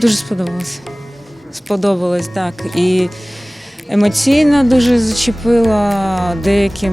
Дуже сподобалось. Сподобалось, так. І емоційно дуже зачепила. Деякі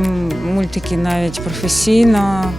мультики навіть професійно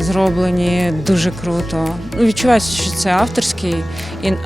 зроблені, дуже круто. Ну, Відчувається, що це авторський,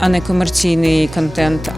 а не комерційний контент.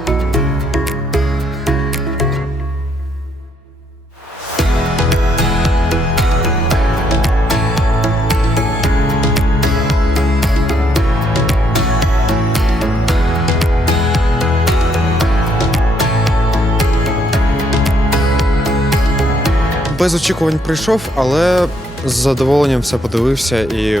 Без очікувань прийшов, але з задоволенням все подивився і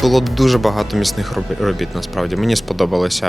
було дуже багато міцних робіт. Насправді мені сподобалося.